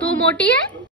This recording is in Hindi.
तू मोटी है?